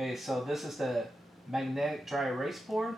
Okay, so this is the magnetic dry erase board.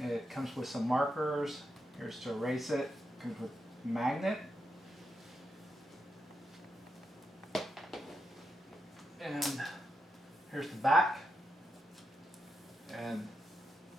It comes with some markers. Here's to erase it. Comes with magnet. And here's the back. And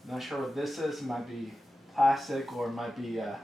not sure what this is. It might be plastic or it might be uh,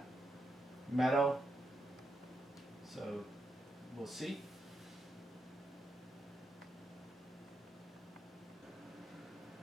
metal. So we'll see.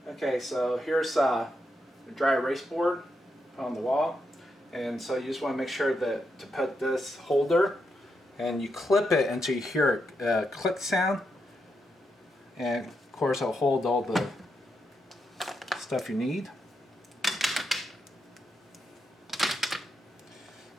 Okay, so here's a dry erase board on the wall. And so you just want to make sure that to put this holder and you clip it until you hear a uh, click sound. And of course it'll hold all the stuff you need.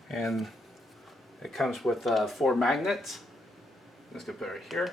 And it comes with uh, four magnets. Let's get put it right here.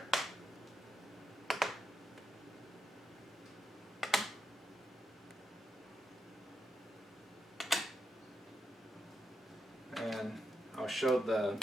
And I'll show the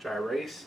dry erase.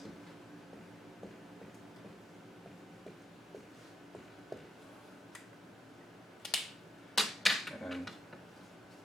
And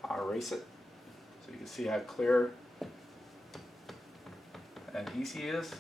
I'll erase it so you can see how clear and easy it is.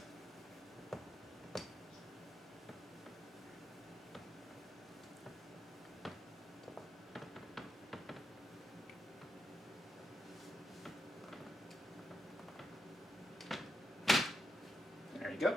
go.